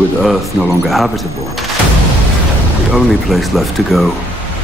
With Earth no longer habitable, the only place left to go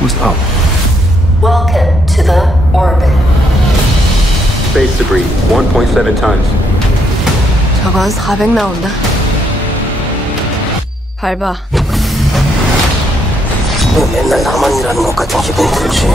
was up. Welcome to the orbit. Space debris, 1.7 tons. 저건 400 나온다. 밟아. 맨날 나만 일하는 것 같은 기분 들지.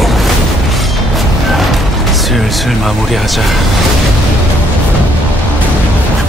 슬슬 마무리하자.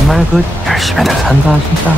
정말 그 열심히들 산다 진짜.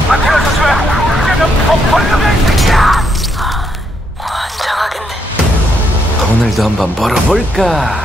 오늘도 한번 벌어볼까?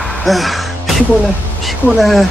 피곤해 피곤해.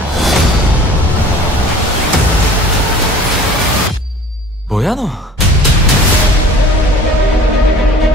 뭐야 너?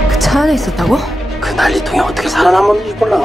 그 차 안에 있었다고? 그 난리통에 어떻게 살아남았는지 몰라.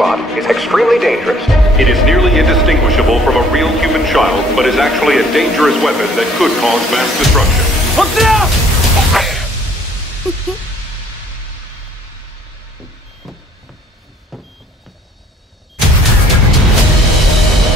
The robot is extremely dangerous. It is nearly indistinguishable from a real human child, but is actually a dangerous weapon that could cause mass destruction.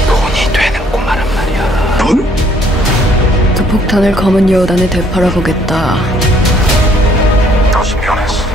돈이 되는 꼬마란 말이야. 돈? 그 폭탄을 검은 여우단에 되팔아 보겠다. Dos millones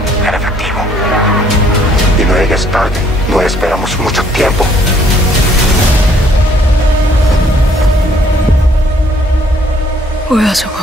뭐야 저거?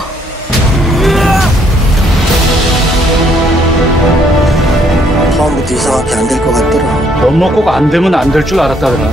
처음부터 이상하게 안 될 것 같더라. 넌뭐꼭안 되면 안 될 줄 알았다더라.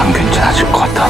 안 괜찮아질 것 같다.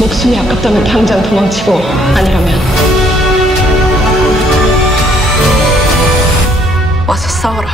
목숨이 아깝다면 당장 도망치고 아니라면 와서 싸워라.